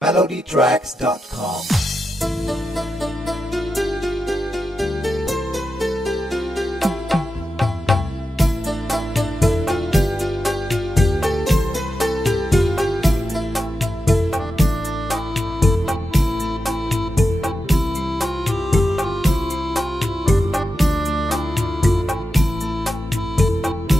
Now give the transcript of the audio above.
melodytracks.com